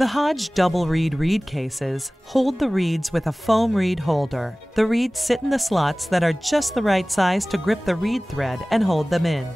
The Hodge double reed reed cases hold the reeds with a foam reed holder. The reeds sit in the slots that are just the right size to grip the reed thread and hold them in.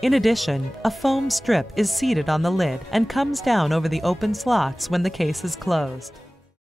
In addition, a foam strip is seated on the lid and comes down over the open slots when the case is closed.